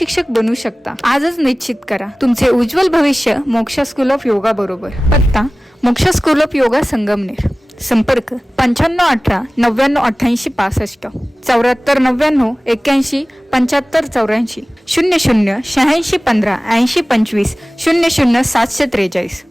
शिक्षक बनू शकता. आजच निश्चित करा. तुमचे उज्ज्वल भविष्य मोक्ष स्कूल ऑफ योगा बरोबर. पत्ता मोक्ष स्कूल ऑफ योगा संगमनेर. संपर्क पंच्याण्णव अठरा नव्याण्णव अठ्ठ्याऐंशी पासष्ट. चौऱ्याहत्तर नव्याण्णव एक्क्याऐंशी पंच्याहत्तर चौऱ्याऐंशी. शून्य शून्य शहाऐंशी पंधरा ऐंशी पंचवीस. शून्य शून्य सातशे त्रेचाळीस.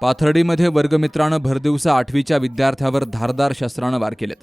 पाथर्डीमध्ये वर्गमित्रानं भरदिवसा आठवीच्या विद्यार्थ्यावर धारदार शस्त्रानं वार केलेत.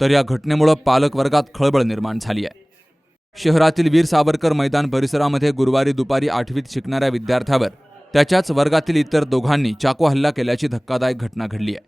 तर या घटनेमुळं पालक वर्गात खळबळ निर्माण झाली आहे. शहरातील वीर सावरकर मैदान परिसरामध्ये गुरुवारी दुपारी आठवीत शिकणाऱ्या विद्यार्थ्यावर त्याच्याच वर्गातील इतर दोघांनी चाकू हल्ला केल्याची धक्कादायक घटना घडली आहे.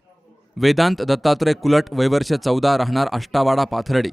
वेदांत दत्तात्रय कुलट वयवर्ष चौदा राहणार आष्टावाडा पाथर्डी.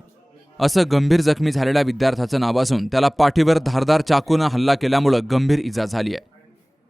असं गंभीर जखमी झालेल्या विद्यार्थ्याचं नाव असून त्याला पाठीवर धारदार चाकूनं हल्ला केल्यामुळं गंभीर इजा झाली आहे.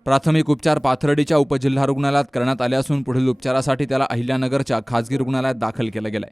प्राथमिक उपचार पाथर्डीच्या उपजिल्हा रुग्णालयात करण्यात आले असून पुढील उपचारासाठी त्याला अहिल्यानगरच्या खाजगी रुग्णालयात दाखल केलं गेलंय.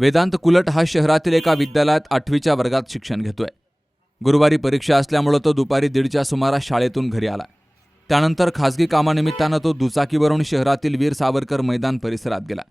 वेदांत कुलट हा शहरातील एका विद्यालयात आठवीच्या वर्गात शिक्षण घेतोय. गुरुवारी परीक्षा असल्यामुळं तो दुपारी दीडच्या सुमारास शाळेतून घरी आला. त्यानंतर खासगी कामानिमित्तानं तो दुचाकीवरून शहरातील वीर सावरकर मैदान परिसरात गेला.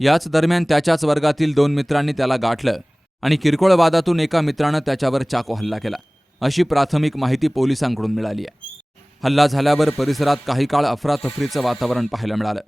याच दरम्यान त्याच्याच वर्गातील दोन मित्रांनी त्याला गाठलं आणि किरकोळ वादातून एका मित्रानं त्याच्यावर चाकू हल्ला केला. अशी प्राथमिक माहिती पोलिसांकडून मिळाली आहे. हल्ला झाल्यावर परिसरात काही काळ अफरातफरीचं वातावरण पाहायला मिळालं.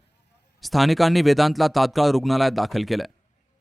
स्थानिकांनी वेदांतला तात्काळ रुग्णालयात दाखल केलं.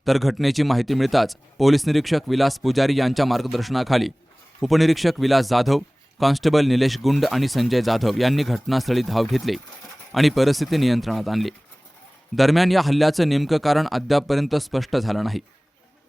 तर घटनेची माहिती मिळताच पोलीस निरीक्षक विलास पुजारी यांच्या मार्गदर्शनाखाली उपनिरीक्षक विलास जाधव कॉन्स्टेबल निलेश गुंड आणि संजय जाधव यांनी घटनास्थळी धाव घेतली आणि परिस्थिती नियंत्रणात आणली. दरम्यान या हल्ल्याचं नेमकं कारण अद्यापपर्यंत स्पष्ट झालं नाही.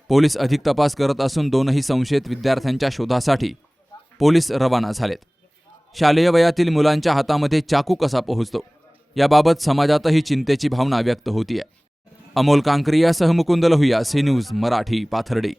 पोलीस अधिक तपास करत असून दोनही संशयित विद्यार्थ्यांच्या शोधासाठी पोलीस रवाना झालेत. शालेय वयातील मुलांच्या हातामध्ये चाकू कसा पोहोचतो? याबाबत समाजातही चिंतेची भावना व्यक्त होती आहे अमोल कांकरी यासह मुकुंद लोहिया सी न्यूज मराठी पाथर्डी.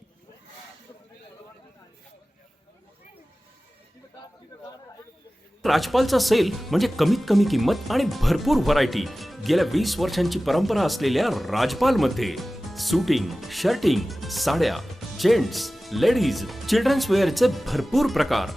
राजपालचा सेल म्हणजे कमीत कमी किंमत आणि भरपूर व्हरायटी गेल्या वीस वर्षांची परंपरा असलेल्या राजपालमध्ये सुटिंग शर्टिंग साड्या जेंट्स लेडीज चिल्ड्रन्स वेअरचे भरपूर प्रकार.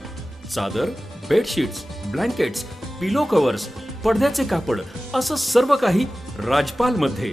चादर बेडशीट्स ब्लँकेट्स पिलो कव्हर्स पडद्याचे कापड असं सर्व काही राजपालमध्ये.